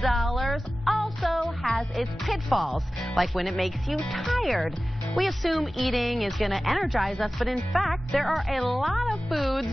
dollars also has its pitfalls, like when it makes you tired. We assume eating is going to energize us, but in fact, there are a lot of foods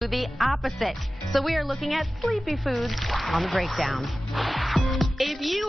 the opposite. So we are looking at sleepy foods on the breakdown.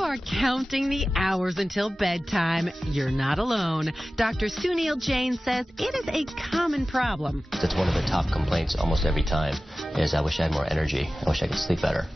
Are counting the hours until bedtime, you're not alone. Dr. Suneil Jain says it is a common problem. That's one of the top complaints almost every time is I wish I had more energy. I wish I could sleep better.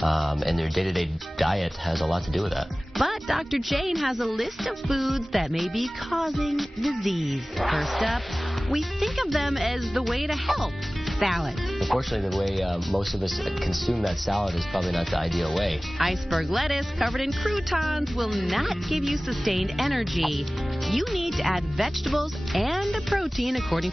Um, and their day-to-day diet has a lot to do with that. But Dr. Jain has a list of foods that may be causing disease. First up, we think of them as the way to help salad. Unfortunately, the way uh, most of us consume that salad is probably not the ideal way. Iceberg lettuce covered in croutons will not give you sustained energy. You need to add vegetables and a protein according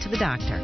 to the doctor.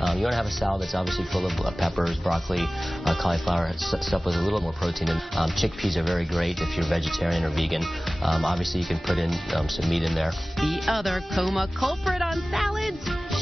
Um, you want to have a salad that's obviously full of uh, peppers, broccoli, uh, cauliflower, stuff with a little more protein. And um, chickpeas are very great if you're vegetarian or vegan. Um, obviously, you can put in um, some meat in there. The other coma culprit on salads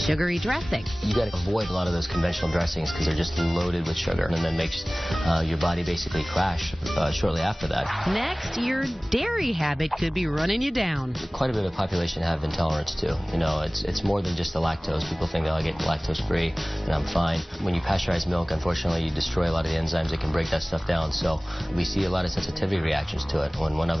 sugary dressing. You got to avoid a lot of those conventional dressings because they're just loaded with sugar and then makes uh, your body basically crash uh, shortly after that. Next, your dairy habit could be running you down. Quite a bit of population have intolerance too. You know, it's it's more than just the lactose. People think, oh, I get lactose free and I'm fine. When you pasteurize milk, unfortunately, you destroy a lot of the enzymes that can break that stuff down. So we see a lot of sensitivity reactions to it. When one of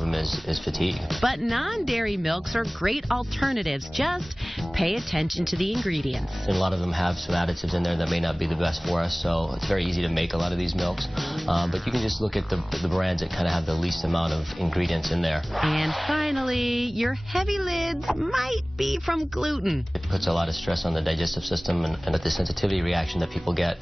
them is is fatigue. But non-dairy milks are great alternatives. Just pay attention to the ingredients ingredients. And a lot of them have some additives in there that may not be the best for us, so it's very easy to make a lot of these milks. Um, but you can just look at the, the brands that kind of have the least amount of ingredients in there. And finally, your heavy lids might be from gluten. It puts a lot of stress on the digestive system, and, and the sensitivity reaction that people get,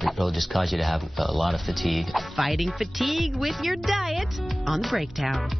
it will just cause you to have a lot of fatigue. Fighting fatigue with your diet on the breakdown.